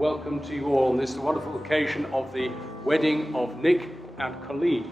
welcome to you all on this wonderful occasion of the wedding of Nick and Colleen.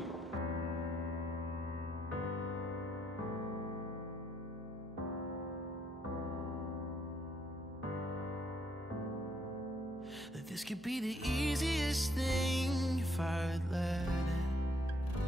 this could be the easiest thing if I'd let it.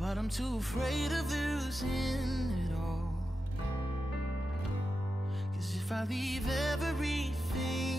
But I'm too afraid of losing it all. Cause if I leave everything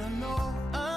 I know a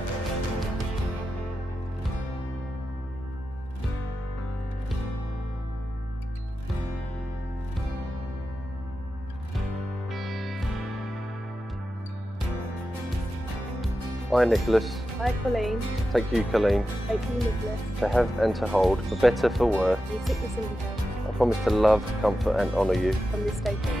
I, Nicholas, I, Colleen, take you, Colleen, take you, Nicholas, to have and to hold, for better, for worse. in sickness and in health, I promise to love, comfort, and honour you. from this day forward.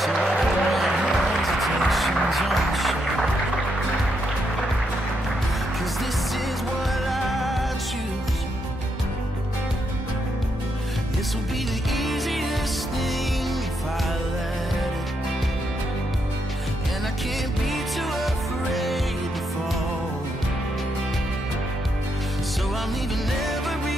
So I put my hesitations on show. Cause this is what I choose. This will be the easiest thing if I let it. And I can't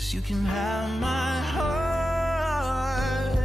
Guess you can have my heart.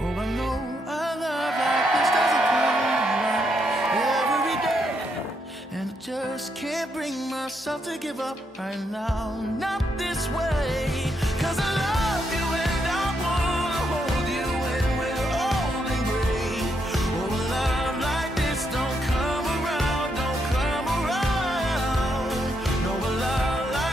Oh, I know a love like this doesn't come every day. And I just can't bring myself to give up right now. Not this way.